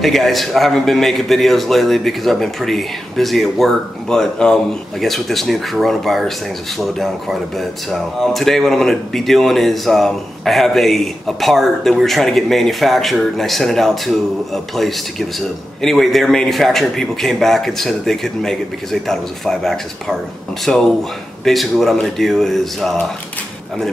Hey guys, I haven't been making videos lately because I've been pretty busy at work, but um, I guess with this new coronavirus, things have slowed down quite a bit. So um, today, what I'm going to be doing is um, I have a, a part that we were trying to get manufactured, and I sent it out to a place to give us a. Anyway, their manufacturing people came back and said that they couldn't make it because they thought it was a five-axis part. Um, so basically, what I'm going to do is uh, I'm going to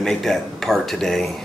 make that part today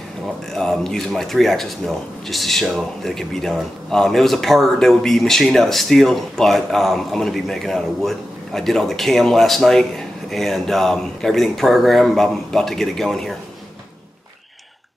um, using my three axis mill just to show that it can be done. Um, it was a part that would be machined out of steel, but um, I'm gonna be making out of wood. I did all the cam last night and um, everything programmed. I'm about to get it going here.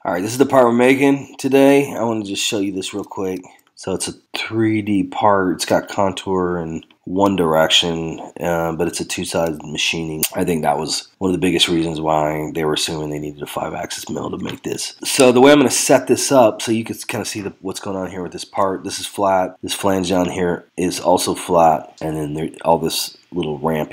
All right, this is the part we're making today. I want to just show you this real quick. So it's a 3D part. It's got contour and one direction, uh, but it's a two-sided machining. I think that was one of the biggest reasons why they were assuming they needed a five-axis mill to make this. So the way I'm going to set this up, so you can kind of see the, what's going on here with this part. This is flat. This flange down here is also flat, and then there, all this little ramp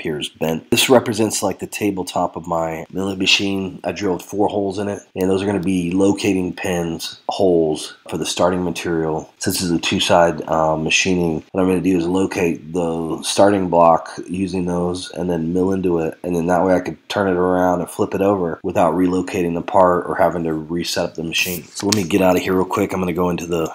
here is bent. This represents like the tabletop of my milling machine. I drilled four holes in it, and those are going to be locating pins, holes for the starting material. Since this is a two-side um, machining, what I'm going to do is locate the starting block using those and then mill into it, and then that way I could turn it around and flip it over without relocating the part or having to reset up the machine. So let me get out of here real quick. I'm going to go into the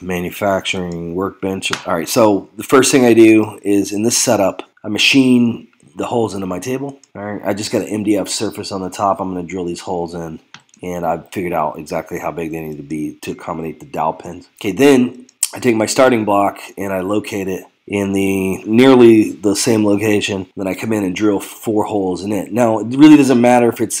manufacturing workbench. All right, so the first thing I do is in this setup, I machine the holes into my table. All right, I just got an MDF surface on the top. I'm going to drill these holes in, and I've figured out exactly how big they need to be to accommodate the dowel pins. Okay, then I take my starting block and I locate it in the nearly the same location. Then I come in and drill four holes in it. Now it really doesn't matter if it's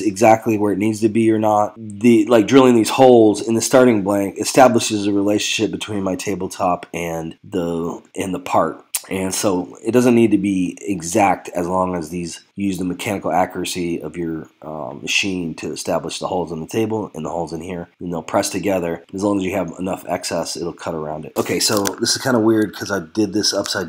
exactly where it needs to be or not. The like drilling these holes in the starting blank establishes a relationship between my tabletop and the and the part. And so it doesn't need to be exact as long as these use the mechanical accuracy of your um, machine to establish the holes in the table and the holes in here. And they'll press together. As long as you have enough excess, it'll cut around it. Okay, so this is kind of weird because I did this upside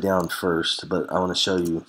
down first, but I want to show you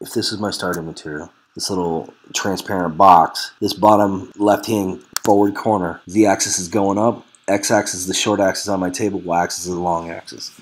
if this is my starting material. This little transparent box, this bottom left-hand forward corner, z-axis is going up, x-axis is the short axis on my table, y-axis is the long axis.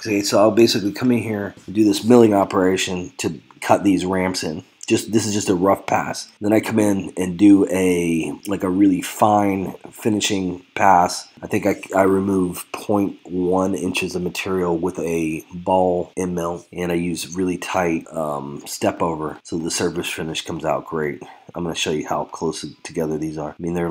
Okay, so I'll basically come in here and do this milling operation to cut these ramps in. Just this is just a rough pass. Then I come in and do a like a really fine finishing pass. I think I, I remove 0.1 inches of material with a ball end mill, and I use really tight um, step over, so the surface finish comes out great. I'm going to show you how close together these are. I mean, they're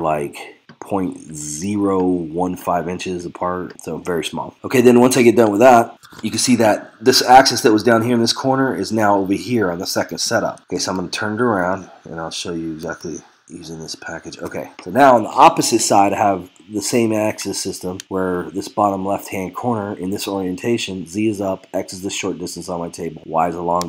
like 0.015 inches apart, so very small. Okay, then once I get done with that, you can see that this axis that was down here in this corner is now over here on the second setup. Okay, so I'm going to turn it around, and I'll show you exactly using this package. Okay, so now on the opposite side, I have the same axis system where this bottom left hand corner in this orientation, Z is up, X is the short distance on my table, Y is the long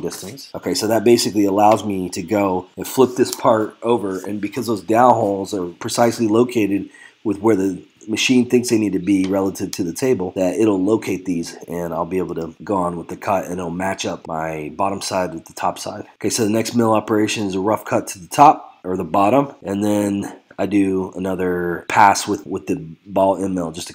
distance. Okay, so that basically allows me to go and flip this part over and because those dowel holes are precisely located with where the machine thinks they need to be relative to the table that it'll locate these and I'll be able to go on with the cut and it'll match up my bottom side with the top side. Okay, so the next mill operation is a rough cut to the top or the bottom and then I do another pass with, with the ball end mill just to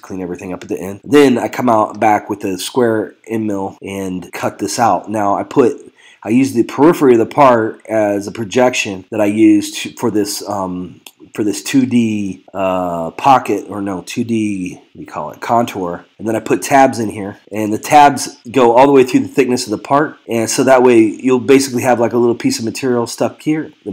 clean everything up at the end. Then I come out back with the square end mill and cut this out. Now I put I use the periphery of the part as a projection that I used for this um, for this 2D uh, pocket, or no, 2D, we call it, contour. And then I put tabs in here, and the tabs go all the way through the thickness of the part. And so that way you'll basically have like a little piece of material stuck here. The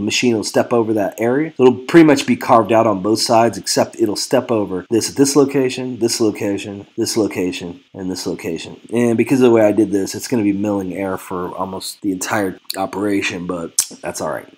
machine will step over that area. It'll pretty much be carved out on both sides, except it'll step over this at this location, this location, this location, and this location. And because of the way I did this, it's going to be milling air for almost the entire operation, but that's all right.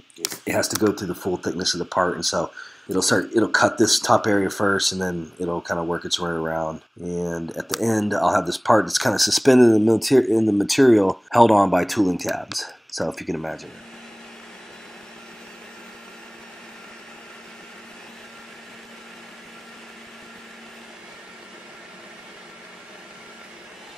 It has to go through the full thickness of the part, and so it'll start it'll cut this top area first and then it'll kind of work its way around. And at the end I'll have this part that's kind of suspended in the, in the material held on by tooling tabs. So if you can imagine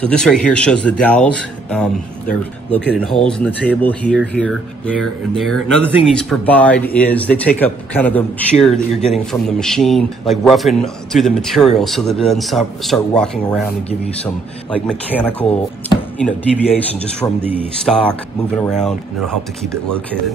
So this right here shows the dowels. Um, they're located in holes in the table here, here, there, and there. Another thing these provide is they take up kind of the shear that you're getting from the machine, like roughing through the material so that it doesn't start, start rocking around and give you some like mechanical, you know, deviation just from the stock moving around and it'll help to keep it located.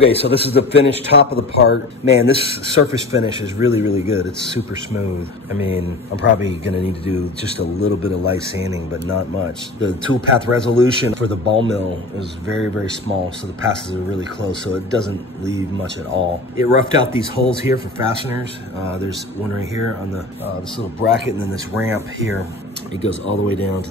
Okay, so this is the finished top of the part. Man, this surface finish is really, really good. It's super smooth. I mean, I'm probably gonna need to do just a little bit of light sanding, but not much. The toolpath resolution for the ball mill is very, very small, so the passes are really close, so it doesn't leave much at all. It roughed out these holes here for fasteners. Uh, there's one right here on the uh, this little bracket, and then this ramp here it goes all the way down to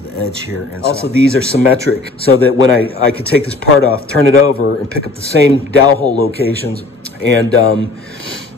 the edge here. And also these are symmetric so that when I, I could take this part off, turn it over and pick up the same dowel hole locations and, um,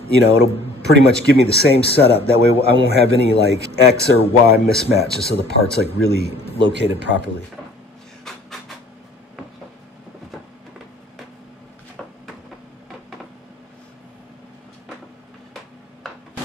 you know, it'll pretty much give me the same setup. That way I won't have any like X or Y mismatches so the part's like really located properly.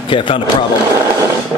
Okay, I found a problem.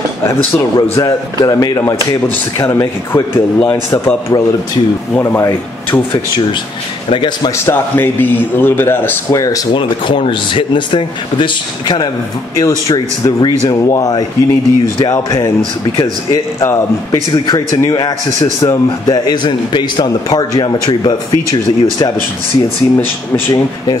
I have this little rosette that I made on my table just to kind of make it quick to line stuff up relative to one of my tool fixtures. And I guess my stock may be a little bit out of square, so one of the corners is hitting this thing. But this kind of illustrates the reason why you need to use dowel pins because it um, basically creates a new axis system that isn't based on the part geometry but features that you establish with the CNC mach machine. And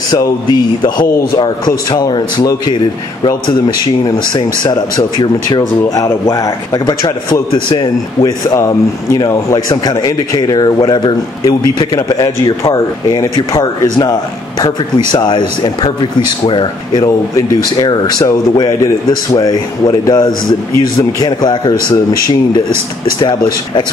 so the, the holes are close tolerance located relative to the machine in the same setup. So if your material's a little out of whack, like if I tried to float this in with, um, you know, like some kind of indicator or whatever, it would be picking up an edge of your part. And if your part is not perfectly sized and perfectly square, it'll induce error. So the way I did it this way, what it does is it uses the mechanical accuracy of the machine to establish X,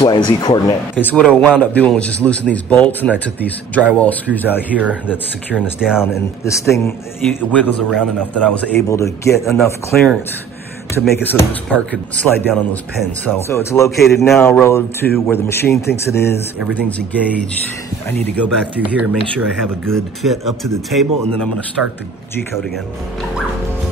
Y, and Z coordinate. Okay, so what I wound up doing was just loosen these bolts and I took these drywall screws out here that's securing this down and this thing wiggles around enough that I was able to get enough clearance to make it so that this part could slide down on those pins. So, so it's located now relative to where the machine thinks it is. Everything's engaged. I need to go back through here and make sure I have a good fit up to the table and then I'm gonna start the G-code again.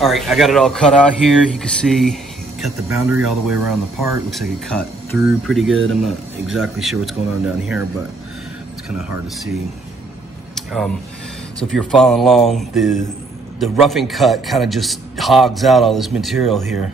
Right, I got it all cut out here. You can see, cut the boundary all the way around the part. Looks like it cut through pretty good. I'm not exactly sure what's going on down here, but it's kind of hard to see. Um, so if you're following along, the the roughing cut kind of just hogs out all this material here.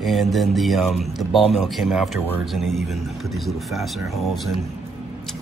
And then the um, the ball mill came afterwards and he even put these little fastener holes in.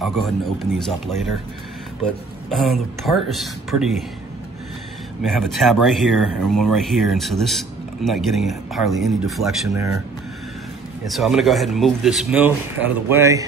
I'll go ahead and open these up later. But uh, the part is pretty, I mean, I have a tab right here and one right here. And so this, I'm not getting hardly any deflection there. And so I'm gonna go ahead and move this mill out of the way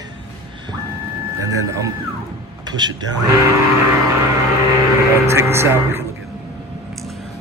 and then I'll push it down. I'll take this out.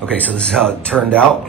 Okay, so this is how it turned out.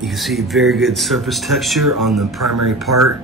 You can see very good surface texture on the primary part.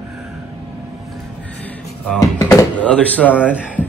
Um, the other side,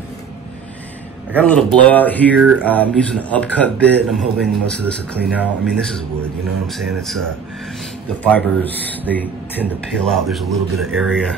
I got a little blowout here. Uh, I'm using an upcut bit and I'm hoping most of this will clean out. I mean, this is wood, you know what I'm saying? It's uh, the fibers, they tend to peel out. There's a little bit of area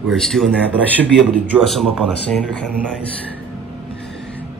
where it's doing that, but I should be able to dress them up on a sander kind of nice.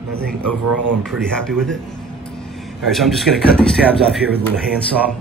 I think overall I'm pretty happy with it. All right, so I'm just gonna cut these tabs off here with a little handsaw.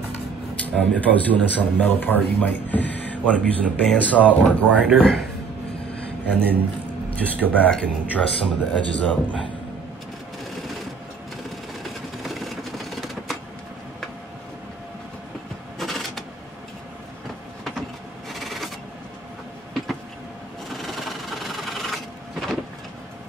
Um, if I was doing this on a metal part, you might wind up using a bandsaw or a grinder and then just go back and dress some of the edges up.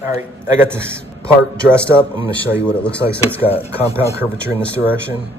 All right, I got this part dressed up. I'm gonna show you what it looks like. So it's got compound curvature in this direction.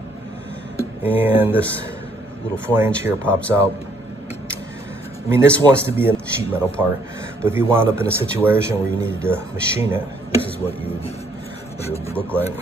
And this little flange here pops out I mean, this wants to be a sheet metal part, but if you wound up in a situation where you needed to machine it, this is what you what it would look like.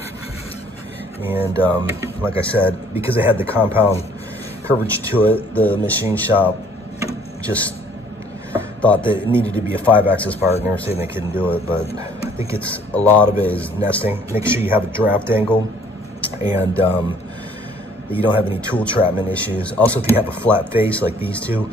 And um, like I said, because it had the compound curvature to it, the machine shop just thought that it needed to be a five axis part and they were saying they couldn't do it, but I think it's a lot of it is nesting. Make sure you have a draft angle and um, you don't have any tool trapment issues. Also, if you have a flat face like these two,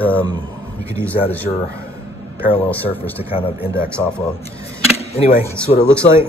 um, you could use that as your parallel surface to kind of index off of. Anyway, that's what it looks like.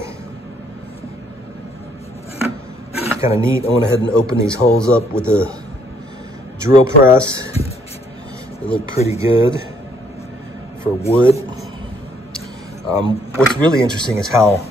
It's kind of neat. I went ahead and opened these holes up with a drill press. They look pretty good for wood. Um, what's really interesting is how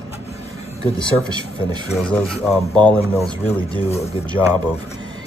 good the surface finish feels. Those um, ball end mills really do a good job of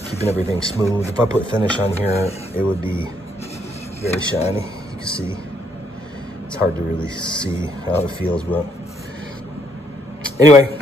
keeping everything smooth. If I put finish on here, it would be very shiny. You can see, it's hard to really see how it feels, but anyway,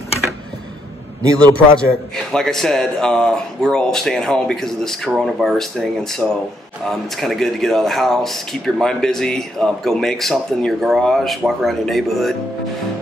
neat little project. Like I said, uh, we're all staying home because of this coronavirus thing, and so um, it's kind of good to get out of the house, keep your mind busy, uh, go make something in your garage, walk around your neighborhood.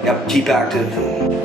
Yep, keep active.